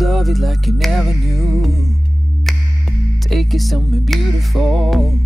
love you like you never knew. Take you somewhere beautiful.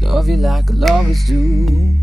Love you like lovers do.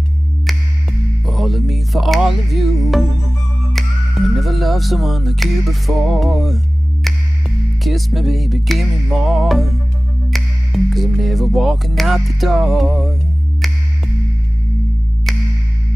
All of me for all of you. I never loved someone like you before. Kiss me, baby, give me more. Cause I'm never walking out the door.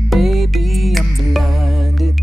Baby, I'm blinded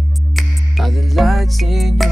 by the lights in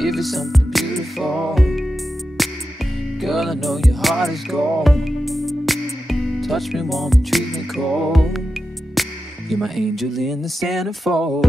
Give you something beautiful. Girl, I know your heart is gold. Touch me warm and treat me cold. You're my angel in the centerfold.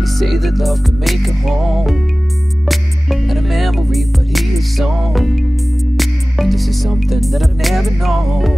They say that love can make a home and a memory, but he is on. This is something that I've never known.